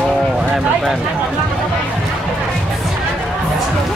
អូអែមែនតើ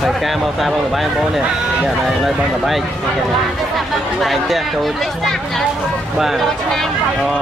ហើយការមកសាបងលបែងបងនេះអ្នកដែលនៅបងលបែងគេគេតែផ្ទះចូលបាទអូ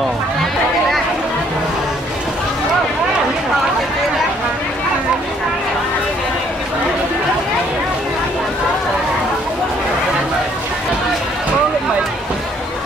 អូលោកមិញ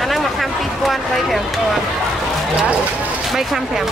អាហ្នឹងមកខំ2000 3 50003ខំ5000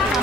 3ខំ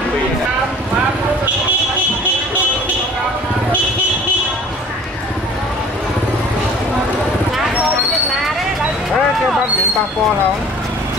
cái bác biển ba pho không?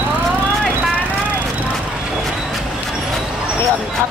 Ôi, bà ơi! Tiền thật!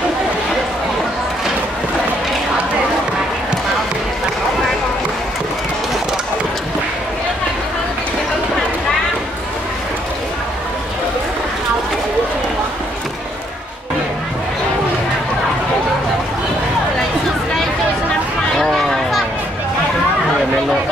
Thank you. អូនេះមានលោក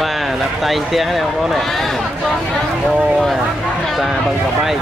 បាទណាប់តែងផ្ទះនេះបងប្អូននេះអូសាបឹងកបែក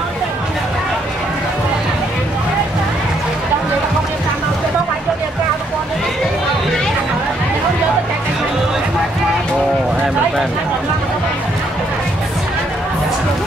អូអែមែនតើ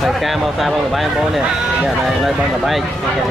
ហើយការមកសាបងលបែងបងប្អូននេះអ្នកដែលនៅបងលបែងគេគេ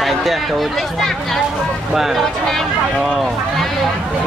តែងផ្ទះចូលបាទអូ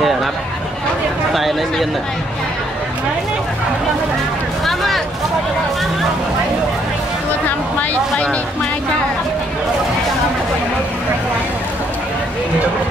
នេះណាប់ តែនេះមានណាទួធ្វើថ្មីថ្មីនេះខ្មែរចា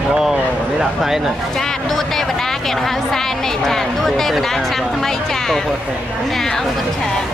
អូនេះដាក់សែនណាចាទួទេវតាគេហៅសែននេះចាទួទេវតាឆ្នាំថ្មីចាតោះទេចាអរគុណច្រើន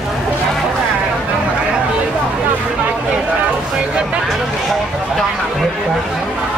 សូម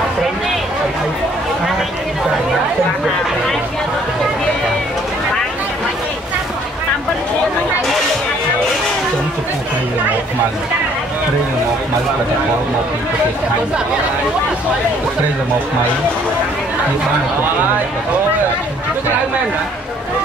ជួបត្រីលងខ្មៅត្រីលងខ្មៅផលិតផលមកពីប្រទេសថៃត្រីលងខ្មៅគឺបានទទួលបានអូយក្រៅមែនណា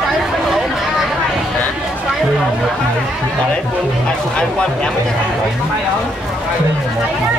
ត្រីលងខ្មៅគឺបានទទួលបានឲ្យគាត់5ទៅត្រីលងខ្មៅ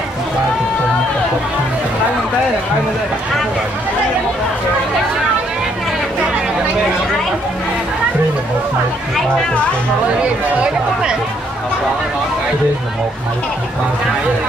riêng là một máy ba trăm triệu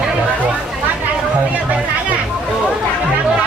nhưng là thuộc hơn ba triệu nhưng là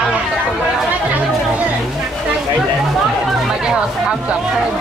mà cái hồ sao chậm thêm.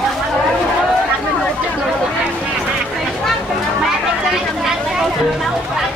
Hãy subscribe cho kênh Ghiền Mì Gõ Để không bỏ lỡ những video hấp dẫn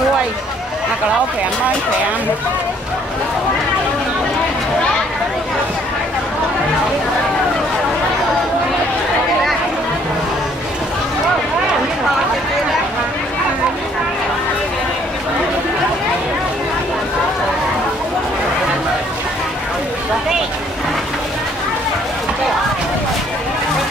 nuôi. Mà có lo khỏe thôi khỏe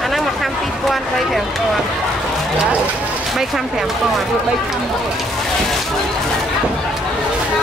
អាហ្នឹងមកខាំ2000 3500 3ខាំ5000ឬ3ខាំមួយអ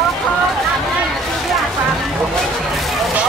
ូខោតាមនេះគឺអាបាន អ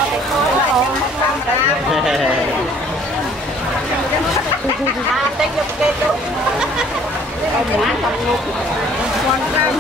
ាតែយកគេទៅឲ្យបានតាមលោកគាត់ដែរ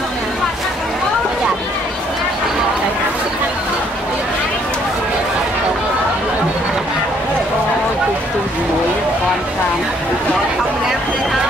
ចាអូទុកទុកមួយគាត់ខាងអត់ណាស់ទេហើយ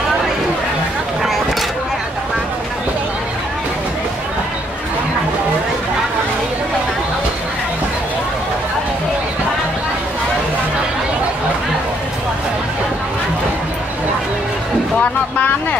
អត់បានទេ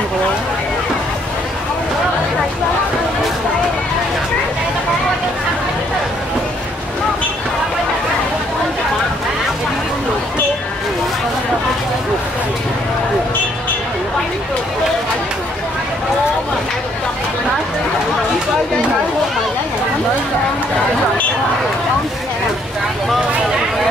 gì thế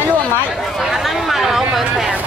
Hello, mate. Anong malaw mo, Sam?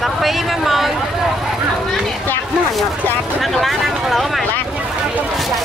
Tapi, may mga nó mà. Nhập chạp nó còn lá đang còn lỗ mà lá chạp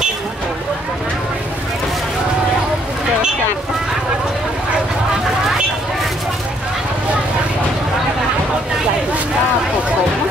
phục cũng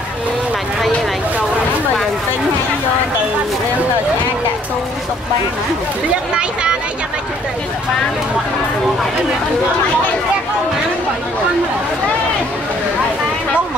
từ em lời an đã tu tục ba nữa. Dân đây ta đây dân đây chủ tịch ba.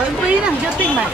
2ហ្នឹងយកទិញមក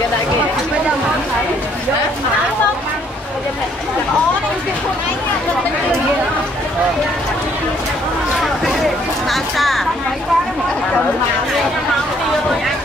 គេដាក់គេមិនដឹងមកយកមកបងអូនេះគឺខ្លួនឯងណាមិនដឹងគឺយើងតាតាមកចាំមកទៀតអញយ៉ាង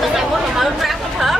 ទៅតែមកមើលប្រាក់ទៅ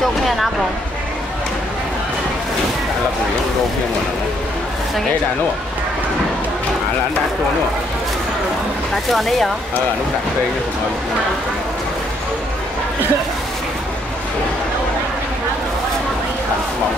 Bông lập người đô kia mà đây là nó à là anh đã cho nó Bà chụp đi vậy? ờ nó đặt đây như không mong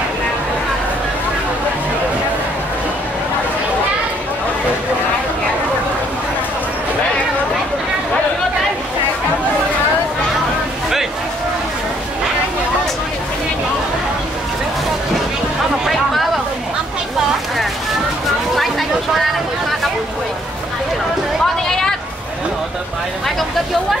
ai công kết chú á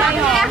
Tay nha.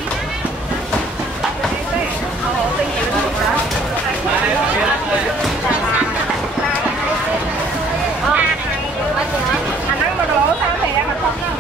anh nói mà đồ sao thì đang là không đâu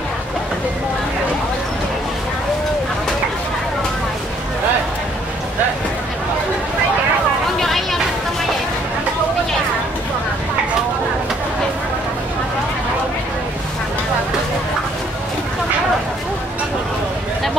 con cho anh em tao mai vậy cái gì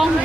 con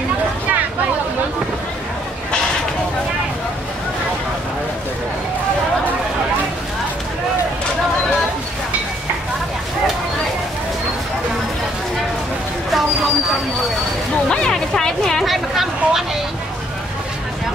Buồn mấy nha, cái chai nha hai mà căm con đi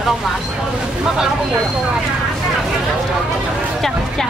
Không mà Mất là không buồn Chà, chà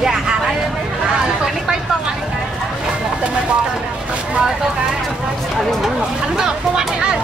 dạ à đây Anh đi bay con anh Tình mà con Mời tôi cái Anh ngọt cô anh ơi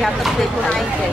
nhắm tâm tin của anh để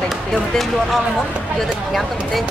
để dùng tên luôn on là muốn chưa từng nhắm tâm tin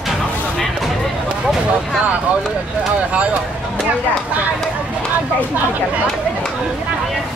có một người ta hai rồi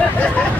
Ha ha ha!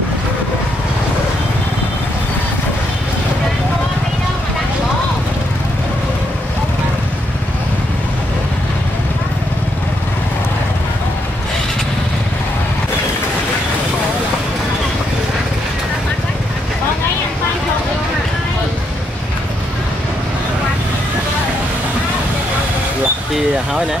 หาไว้นะ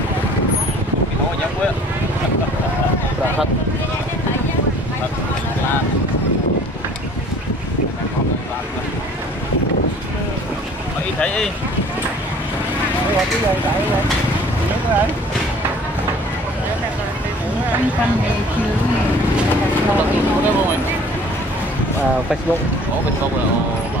À, Facebook. Ủa Facebook rồi, ồ, bà.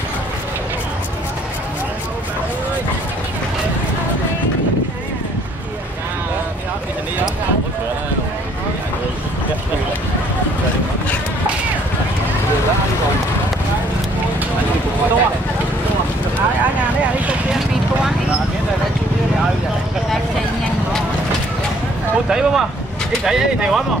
Ủa thấy không à? Ý thấy ý thấy không?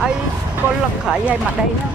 ấy có lực khởi hay mà đây nó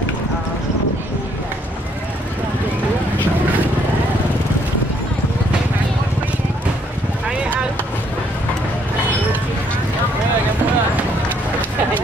Chạy đây